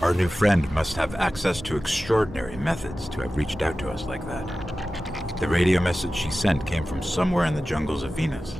Our new friend must have access to extraordinary methods to have reached out to us like that. The radio message she sent came from somewhere in the jungles of Venus.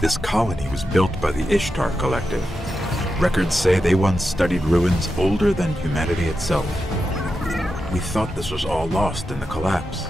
This colony was built by the Ishtar Collective. Records say they once studied ruins older than humanity itself. We thought this was all lost in the collapse.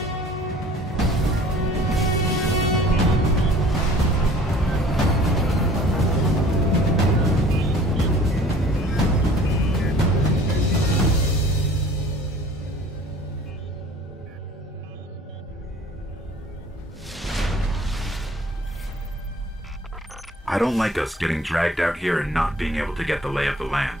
I don't like us getting dragged out here and not being able to get the lay of the land.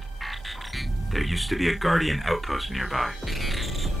There used to be a Guardian outpost nearby.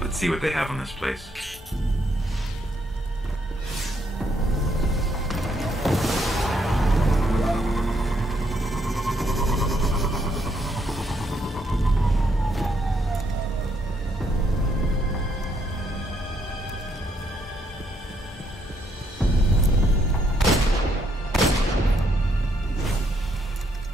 Let's see what they have on this place.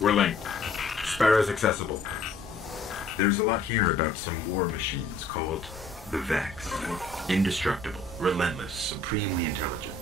We're linked. Sparrow's accessible. There's a lot here about some war machines called the Vex. Indestructible, relentless, supremely intelligent.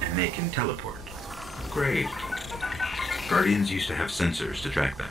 And they can teleport. Great. Guardians used to have sensors to track them.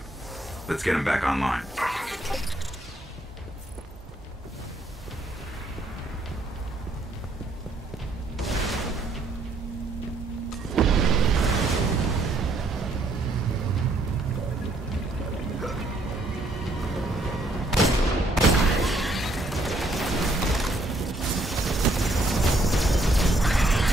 Let's get them back online.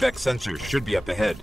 Vex sensors should be up ahead.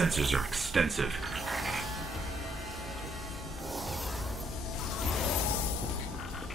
Sensors are extensive.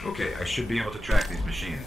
Okay, I should be able to track these machines.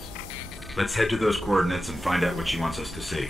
Let's head to those coordinates and find out what she wants us to see.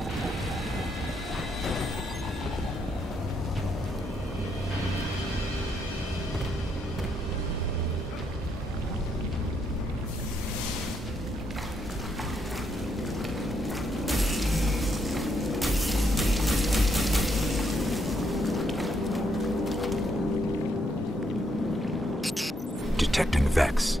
Detecting Vex.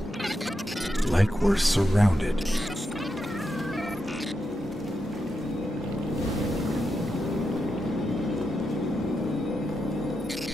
Like we're surrounded.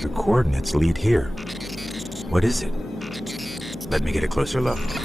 The coordinates lead here. What is it? Let me get a closer look.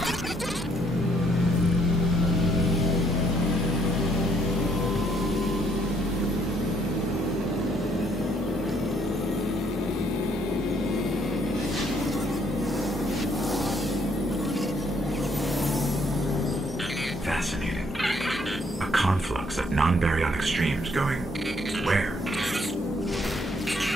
Where?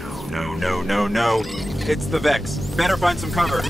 No, no, no, no, no. It's the Vex. Better find some cover.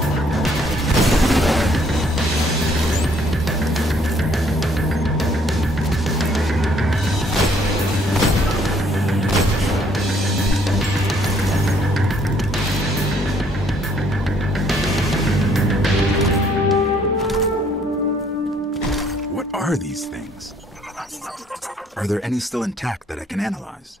Are there any still intact that I can analyze?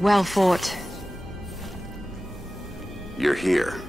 Well fought. You're here.